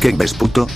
¿Qué ves puto?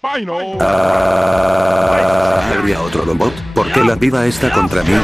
Final. Ah, ¿Habría otro robot? ¿Por qué la vida está contra mí?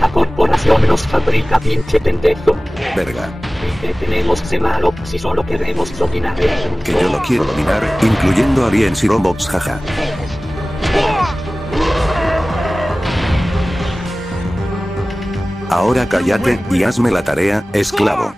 La corporación nos fabrica pinche pendejo. Verga. ¿Qué tenemos de malo si solo queremos dominar Que yo lo quiero dominar, incluyendo aliens y robots, jaja. Ahora cállate y hazme la tarea, esclavo.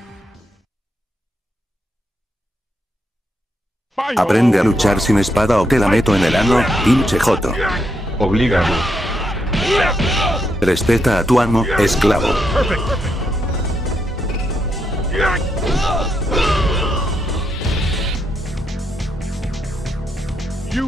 Aprende a luchar sin espada o te la meto en el ano, pinche joto. Oblígame. Respeta a tu amo, esclavo.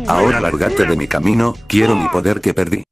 Ahora largate de mi camino, quiero mi poder que perdí.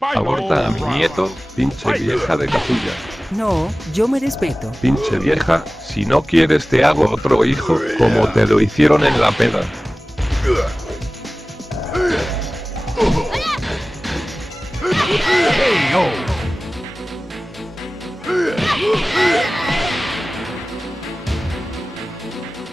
Aborta a mi nieto, pinche vieja de capilla. No, yo me respeto. Pinche vieja, si no quieres te hago otro hijo, como te lo hicieron en la peda.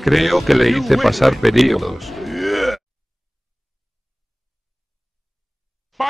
Creo que le hice pasar periodos. Final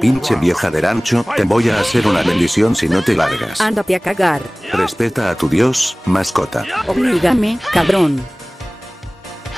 Pinche vieja de rancho, te voy a hacer una bendición si no te largas. Ándate a cagar. Respeta a tu dios, mascota. Oblígame, cabrón.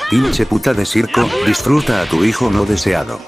Pinche puta de circo, disfruta a tu hijo no deseado.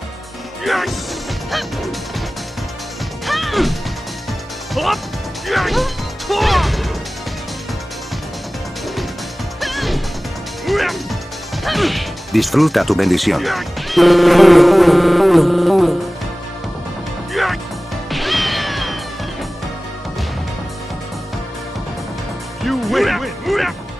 Disfruta tu bendición.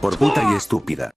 Por puta y estúpida.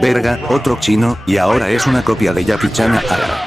Verga, otro chino, y ahora es una copia de Yapi-chan Ara.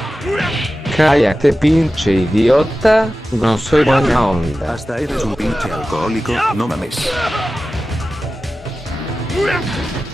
Cállate pinche idiota, no soy buena onda. Hasta eres un pinche alcohólico, no mames.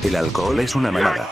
El alcohol es una mamada.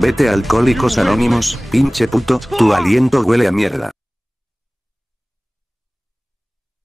Vete a alcohólicos anónimos, pinche puto, tu aliento huele a mierda.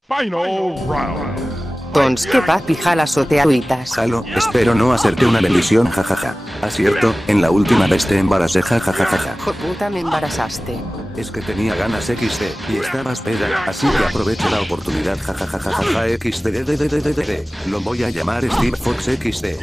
Final round. Doncs què va, pijala soteaduitas? Jalo, espero no hacerte una bendición, jajaja. Acierto, en la última vez te embaracé, jajajaja. Joputa, me embarazaste. Es que tenía ganas XD, y estabas peda, así que aprovecho la oportunidad, jajajajaja XD. Lo voy a llamar Steve Fox XD.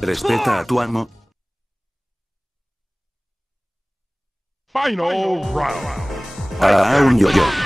Respeta a tu amo. Final round. Ah, un yo-yo.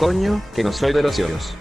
Coño, que no soy de los yoyos.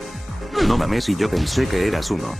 No mames y yo pensé que eras uno.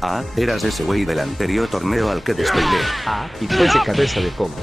Ah, eras ese güey del anterior torneo al que despegué. Ah, y pues de cabeza de coma.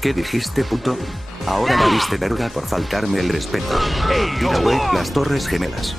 ¿Qué dijiste, puto? Ahora me diste verga por faltarme el respeto. Mira, güey, las torres gemelas.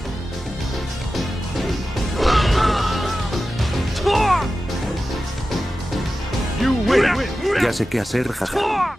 Ya sé qué hacer, jaja.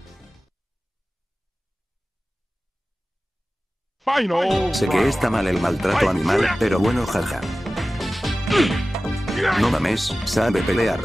Sé que está mal el maltrato animal, pero bueno, jaja. No mames, sabe pelear.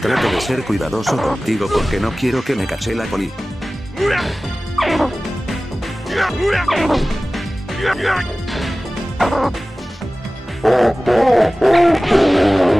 Trato de ser cuidadoso contigo porque no quiero que me cache la poli.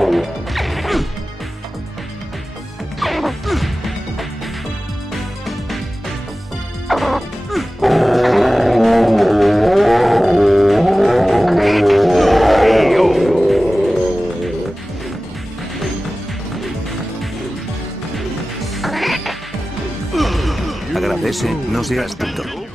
Agradece, no seas round.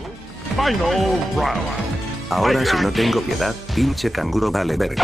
Ahora si no tengo piedad, pinche canguro vale verga.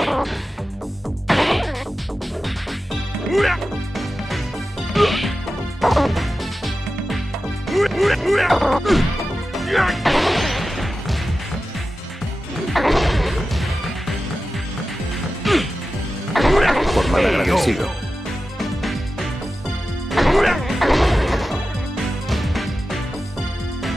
Por mal agradecido.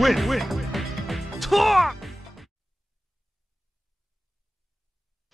You win.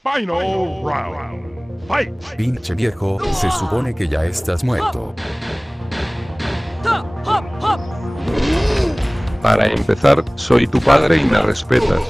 Final round. Fight. Pinche viejo, se supone que ya estás muerto. Para empezar, soy tu padre y me respetas.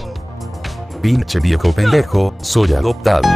Pinche viejo pendejo, soy adoptado.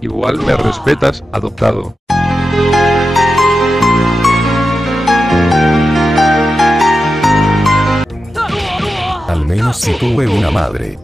Igual me respetas, adoptado. Al menos si tuve una madre.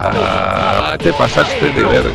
Ah, te pasaste de verga.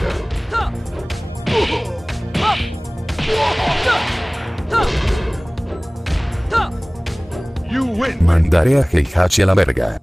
Mandaré a Heihachi a la verga.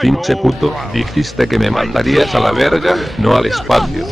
Pinche puto, dijiste que me mandarías a la verga, no al espacio.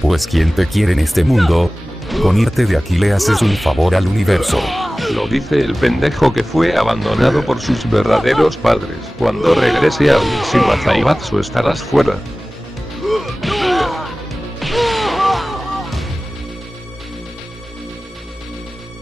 Pues quien te quiere en este mundo, con irte de aquí le haces un favor al universo. Lo dice el pendejo que fue abandonado por sus verdaderos padres. Cuando regrese a Mishima Zaibatsu estarás fuera.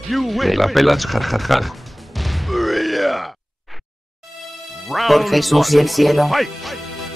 Win. la pelas jajaja. Por Jesús y el cielo.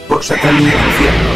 Por Satán y el infierno.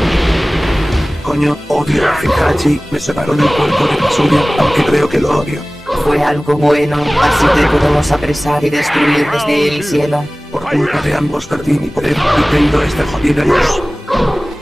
Coño, odio a Heihachi, me separó del cuerpo de Kasuya, aunque creo que lo odio. Fue algo bueno, así que podemos apresar y destruir desde el cielo. Por culpa de ambos perdí mi poder y tengo esta jodida luz.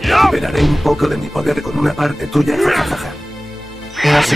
Liberaré un poco de mi poder con una parte tuya, jajajaja. No se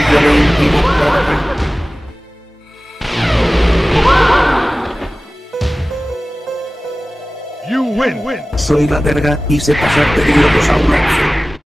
win. Win. Soy la verga y sé pasar peligros a un ángel.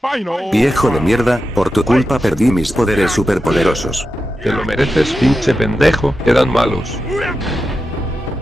Final. Viejo de mierda, por tu culpa perdí mis poderes superpoderosos. Te lo mereces, pinche pendejo, eran malos.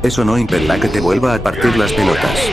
Eso no impedirá que te vuelva a partir las pelotas.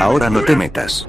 Ahora no te metas.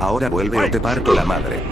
Ahora vuelve o te parto la madre.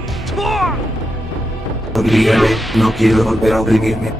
Obrígame, no quiero volver a oprimirme.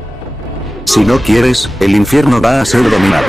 Si no quieres, el infierno va a ser dominado.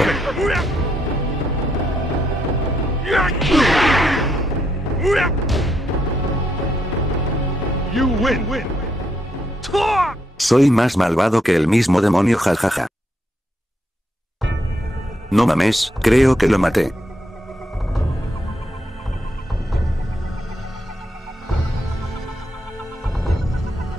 You win. Win. Soy más malvado que el mismo demonio, jajaja. No mames, creo que lo maté.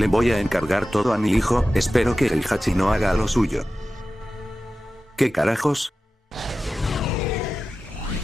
Le voy a encargar todo a mi hijo, espero que el Hachi no haga lo suyo. ¿Qué carajos?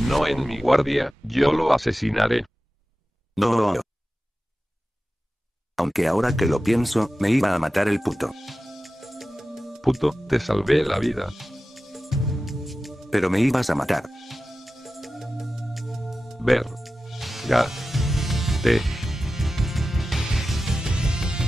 No en mi guardia, yo lo asesinaré. No. Aunque ahora que lo pienso, me iba a matar el puto. Puto, te salvé la vida. Pero me ibas a matar. Ver. Ga. Te.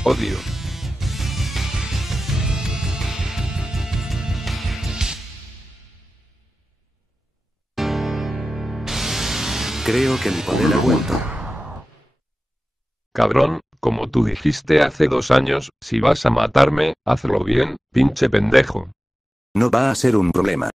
Odio. Creo que mi poder ha vuelto. Cabrón, como tú dijiste hace dos años, si vas a matarme, hazlo bien, pinche pendejo. No va a ser un problema.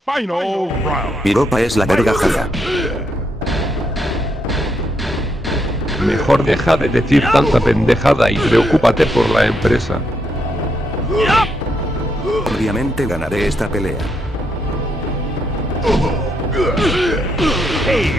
Final round. Mi ropa es la verga jaja. Mejor deja de decir tanta pendejada y preocúpate por la empresa. Obviamente ganaré esta pelea.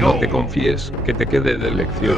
No te confíes, que te quede de lección.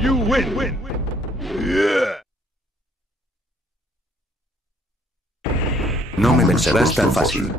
You win. No me vencerás tan fácil.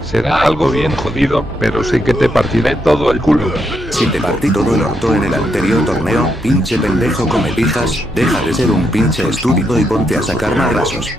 Será algo bien jodido, pero sé que te partiré todo el culo. Si te partí todo el orto en el anterior torneo, pinche pendejo come pijas, deja de ser un pinche estúpido y ponte a sacar madrazos.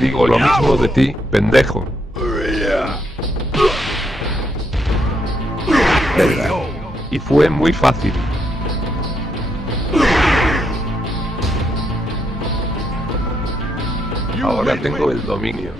Digo lo mismo de ti, pendejo. Verga. Y fue muy fácil. Ahora tengo el dominio.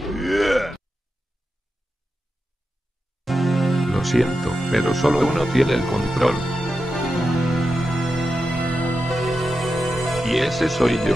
Lo siento, pero solo uno tiene el control. Y ese soy yo.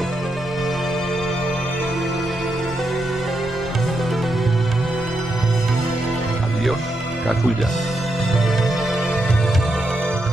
Adiós, Kazuya.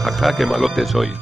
Jaja, qué malote soy.